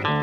Hello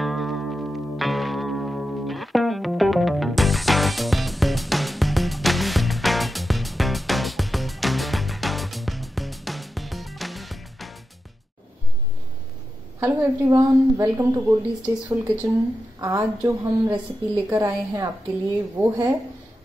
everyone welcome to Goldie's tasteful kitchen आज जो हम रेसिपी लेकर आए हैं आपके लिए वो है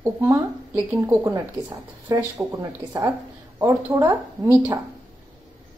उपमा, लेकिन कोकोनट के साथ फ्रेश कोकोनट के साथ, और थोड़ा मीठा।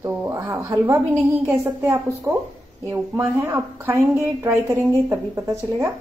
तो हलवा भी नहीं कह सकते आप उसको ये उपमा है, आप खाएँगे ट्राई करेंगे, तभी पता चलेगा।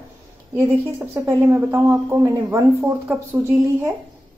ये देखिए, सबसे पहले मैं बताऊँ आपको, मैंने वन फोर्थ कप सूजी ली है।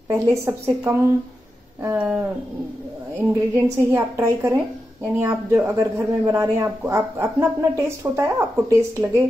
पहले सबसे कम इंग्रेडिएंट से ही आप ट्राई करें। यानी आप जो, अगर घर में बना रहे हैं, आपको, आप अपना अपना टेस्ट होता है, आपको टेस्ट लगे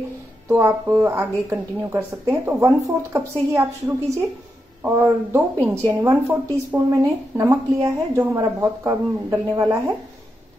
तो आप आगे कंटिन्यू कर सकते हैं। तो वन फोर्थ कप से ही आप शुरू कीजिए। और दो पिंच यानी वन फोर्थ टी स्पून मैंने नमक लिया है, जो हमारा बहुत कम डलने वाला है।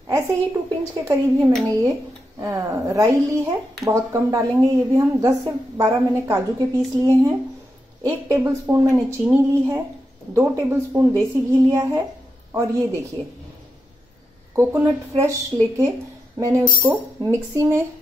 ऐसे ही टू पिंच के करीब ही मैंने ये राई ली है, बहुत कम डालेंगे, ये भी हम 10 से 12 मैंने काजू के पीस लिए हैं। एक टेबल स्पून मैंने चीनी ली है, दो टेबल स्पून देसी घी लिया है, और ये देखिए कोकोनट फ्रेश लेके मैंने उसको मिक्सी में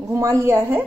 घुमा लिया है,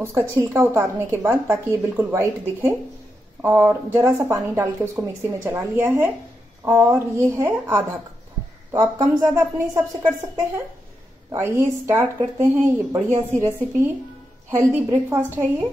उसका छिलका उतारने के बाद ताकि ये बिल्कुल व्हाइट दिखे, और जरा सा पानी डाल के उसको मिक्सी में चला लिया है, और ये है आधा कप तो आप कम ज़्यादा अपने हिसाब से कर सकते हैं। तो आइए स्टार्ट करते हैं। ये बढ़िया सी रेसिपी हेल्दी ब्रेकफास्ट है ये।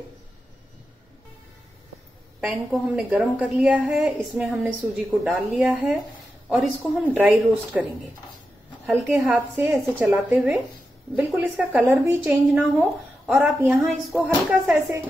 पैन को हमने गरम कर लिया है, इसमें हमने सूजी को डाल लिया है और इसको हम ड्राई रोस्ट करेंगे। हल्के हाथ से ऐसे चलाते हुए, बिल्कुल इसका कलर भी चेंज ना हो और आप यहाँ इसको हल्का सा ऐसे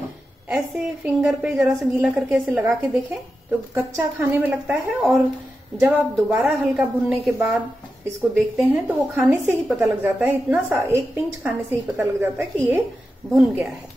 ऐसे फिंगर पे जरा सा गीला करके ऐसे लगा के देखें तो कच्चा खाने में लगता है और जब आप दोबारा हल्का भुनने के बाद इसको देखते हैं तो वो खाने से ही पता लग जाता है, इतना सा एक पिंच खाने से ही पता लग जाता है कि ये भुन गया है।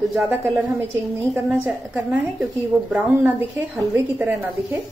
तो ज़्यादा कलर हमें चेंज नहीं करना करना है क्योंकि वो ब्राउन ना दिखे, हलवे की तरह ना दिखे।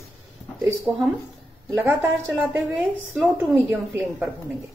तो इसको हम लगातार चलाते हुए स्लो टू मीडियम फ्लेम पर भूनेंगे।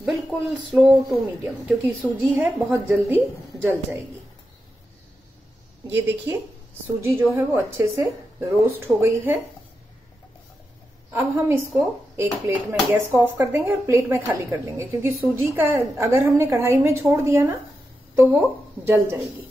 बिल्कुल स्लो टू मीडियम क्योंकि सूजी है, बहुत जल्दी जल जाएगी। ये देखिए, सूजी जो है वो अच्छे से रोस्ट हो गई है। अब हम इसको एक प्लेट में गैस को ऑफ़ कर देंगे और प्लेट में खाली कर लेंगे, क्योंकि सूजी का अगर हमने कढ़ाई में छोड़ दिया ना तो वो जल जाएगी।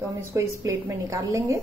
तो हम इसको इस प्लेट में निकाल लेंगे।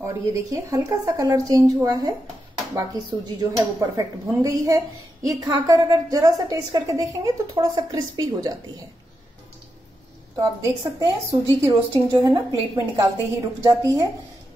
और ये देखिए, हल्का सा कलर चेंज हुआ है। बाकी सूजी जो है वो परफेक्ट भुन गई है। ये खाकर अगर जरा सा टेस्ट करके देखेंगे तो थोड़ा सा क्रिस्पी हो जाती है। तो आप देख सकते हैं, सूजी की रोस्टिंग जो है ना प्लेट में निकालते ही रुक जाती है,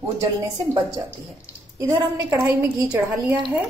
वो जलने से बच जाती है। इधर हमने कढ़ाई में घी चढ़ा लिया है।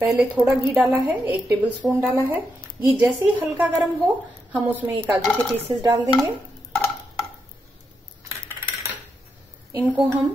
पहले थोड़ा घी डाला है, एक टेबल स्पून डाला है। घी जैसे ही हल्का गर्म हो, हम उसमें काजू के पीसेस डाल देंगे। इनको हम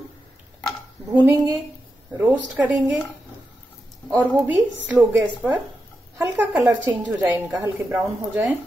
भूनेंगे रोस्ट करेंगे और वो भी स्लो गैस पर हल्का कलर चेंज हो जाए, इनका हल्के ब्राउन हो जाए।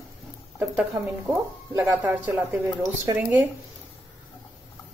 तब तक हम इनको लगातार चलाते हुए रोस्ट करेंगे।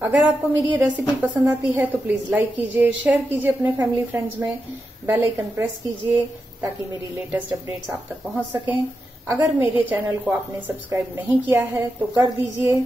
अगर आपको मेरी ये रेसिपी पसंद आती है तो प्लीज़ लाइक कीजिए शेयर कीजिए अपने फैमिली फ्रेंड्स में बेल आइकन प्रेस कीजिए, ताकि मेरी लेटेस्ट अपडेट्स आप तक पहुँच सकें। अगर मेरे चैनल को आपने सब्सक्राइब नहीं किया है तो कर दीजिए।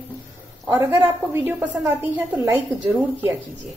और अगर आपको वीडियो पसंद आती है तो लाइक ज़रूर किया कीजिए।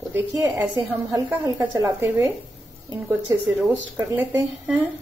तो देखिए, ऐसे हम हल्का हल्का चलाते हुए इनको अच्छे से रोस्ट कर लेते हैं।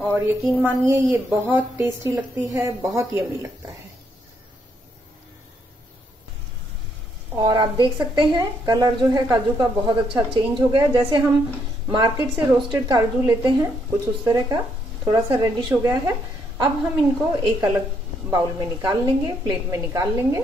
और यकीन मानिए, ये बहुत टेस्टी लगती है, बहुत यमी लगता है। और आप देख सकते हैं, कलर जो है काजू का बहुत अच्छा चेंज हो गया जैसे हम मार्केट से रोस्टेड काजू लेते हैं, कुछ उस तरह का थोड़ा सा रेडिश हो गया है। अब हम इनको एक अलग बाउल में निकाल लेंगे प्लेट में निकाल लेंगे।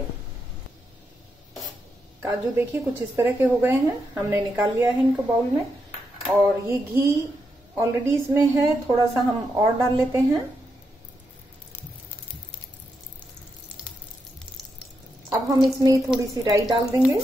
काजू देखिए कुछ इस तरह के हो गए हैं, हमने निकाल लिया है इनको बाउल में। और ये घी ऑलरेडी इसमें है थोड़ा सा हम और डाल लेते हैं। हम इसमें थोड़ी सी राई डाल देंगे।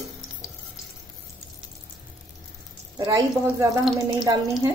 राई बहुत ज़्यादा हमें नहीं डालनी है,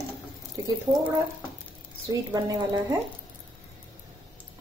क्योंकि थोड़ा स्वीट बनने वाला है।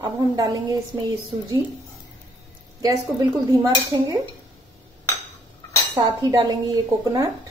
अब हम डालेंगे इसमें ये सूजी। गैस को बिल्कुल धीमा रखेंगे। साथ ही डालेंगे ये कोकोनट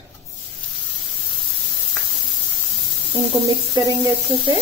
इनको मिक्स करेंगे अच्छे से।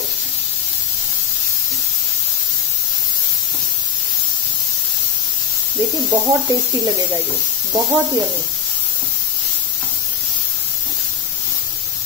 देखिए, बहुत टेस्टी लगेगा ये, बहुत यमी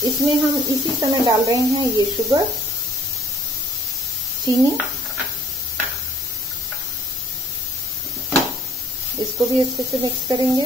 इसमें हम इसी समय डाल रहे हैं ये शुगर चीनी। इसको भी अच्छे से मिक्स करेंगे।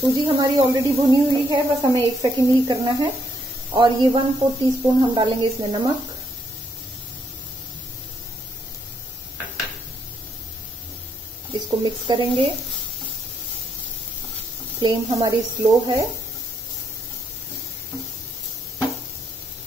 सूजी हमारी ऑलरेडी भुनी हुई है, बस हमें एक सेकेंड ही करना है। और ये वन फोर टी स्पून हम डालेंगे इसमें नमक। इसको मिक्स करेंगे। फ्लेम हमारी स्लो है।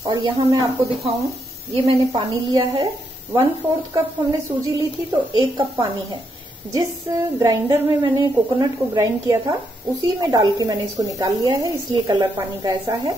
और यहाँ मैं आपको दिखाऊँ, ये मैंने पानी लिया है। वन फोर्थ कप हमने सूजी ली थी तो एक कप पानी है। जिस ग्राइंडर में मैंने कोकोनट को ग्राइंड किया था, उसी में डाल के मैंने इसको निकाल लिया है, इसलिए कलर पानी का ऐसा है।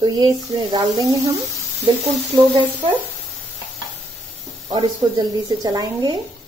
तो ये इसमें डाल देंगे हम, बिल्कुल स्लो गैस पर। और इसको जल्दी से चलाएँगे।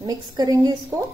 मिक्स करेंगे इसको।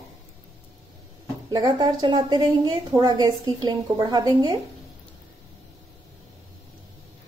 लगातार चलाते रहेंगे, थोड़ा गैस की फ्लेम को बढ़ा देंगे।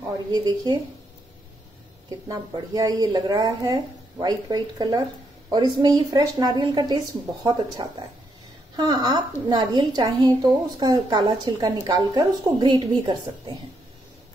और ये देखिए, कितना बढ़िया ये लग रहा है व्हाइट व्हाइट कलर और इसमें ये फ्रेश नारियल का टेस्ट बहुत अच्छा आता है। हाँ आप नारियल चाहें तो उसका काला छिलका निकालकर उसको ग्रेट भी कर सकते हैं।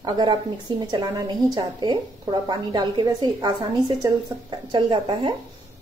अगर आप मिक्सी में चलाना नहीं चाहते, थोड़ा पानी डाल के वैसे आसानी से चल सकता, चल जाता है।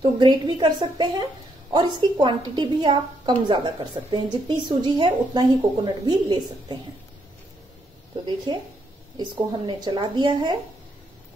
तो ग्रेट भी कर सकते हैं और इसकी क्वांटिटी भी आप कम ज़्यादा कर सकते हैं। जितनी सूजी है, उतना ही कोकोनट भी ले सकते हैं। तो देखिए, इसको हमने चला दिया है।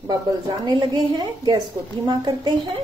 बबल्स आने लगे हैं, गैस को धीमा करते हैं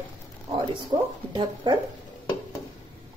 और इसको ढककर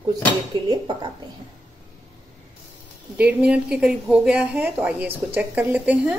कुछ देर के लिए पकाते हैं। डेढ़ मिनट के करीब हो गया है तो आइए इसको चेक कर लेते हैं।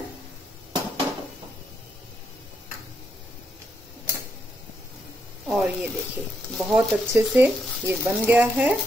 और ये देखिए, बहुत अच्छे से ये बन गया है।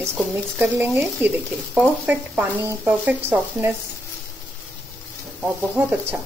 इसको मिक्स कर लेंगे। ये देखिए परफेक्ट पानी परफेक्ट सॉफ्टनेस और बहुत अच्छा।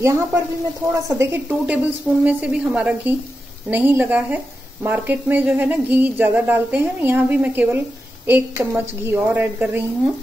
यहाँ पर भी मैं थोड़ा सा देखिए टू टेबल स्पून में से भी हमारा घी नहीं लगा है। मार्केट में जो है ना, घी ज़्यादा डालते हैं। यहाँ भी मैं केवल एक चम्मच घी और ऐड कर रही हूँ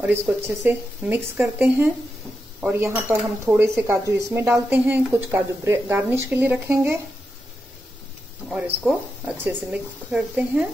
और इसको अच्छे से मिक्स करते हैं। और यहाँ पर हम थोड़े से काजू इसमें डालते हैं। कुछ काजू गार्निश के लिए रखेंगे। और इसको अच्छे से मिक्स करते हैं।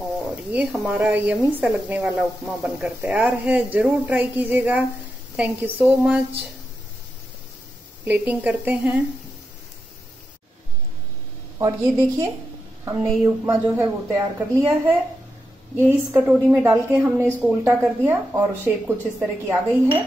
और ये हमारा यमी सा लगने वाला उपमा बनकर तैयार है। ज़रूर ट्राई कीजिएगा। Thank you so much plating करते हैं। और ये देखिए, हमने ये उपमा जो है वो तैयार कर लिया है। ये इस कटोरी में डाल के हमने इसको उल्टा कर दिया और शेप कुछ इस तरह की आ गई है।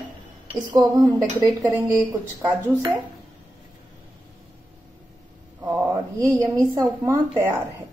इसको अब हम डेकोरेट करेंगे कुछ काजू से। और ये यमी सा उपमा तैयार है।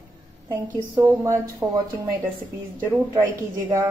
Thank you so much for watching my recipes ज़रूर ट्राई कीजिएगा।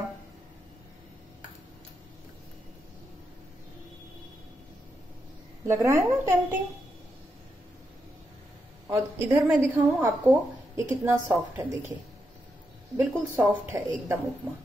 लग रहा है ना टेम्पटिंग और इधर मैं दिखाऊँ आपको, ये कितना सॉफ्ट है, देखिए। बिल्कुल सॉफ्ट है, एकदम उपमा।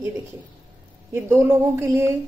ये देखिए, ये दो लोगों के लिए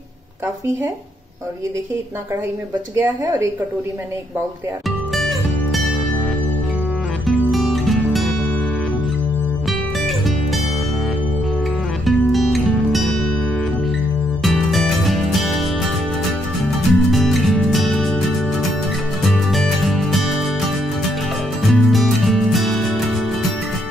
काफ़ी है, और ये देखिए, इतना कढ़ाई में बच गया है, और एक कटोरी मैंने एक बाउल तैयार